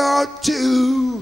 or two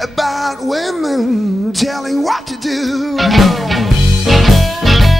about women telling what to do.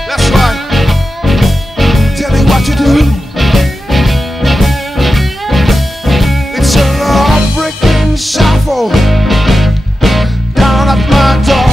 That's right, telling what to do. It's a heartbreaking shuffle down at my door.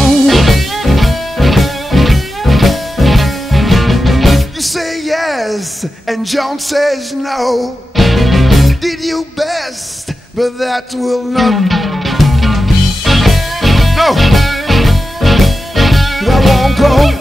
You say yes, and John says no. Did you best? but that will not. No! But I won't go.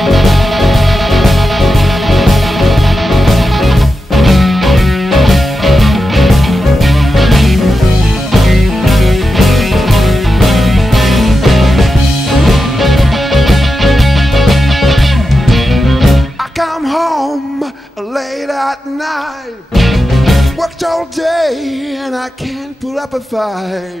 and I can't pull up a fight.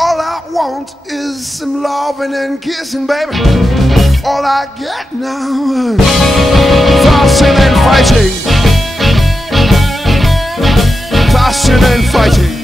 All I want is some loving and kissing, baby. All I get now is tossing and fighting. Tossing and fighting.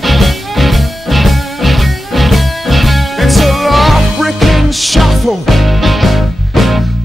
It's a love-breaking shuffle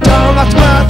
down at my.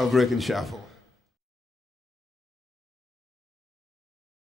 of Rick and Shuffle.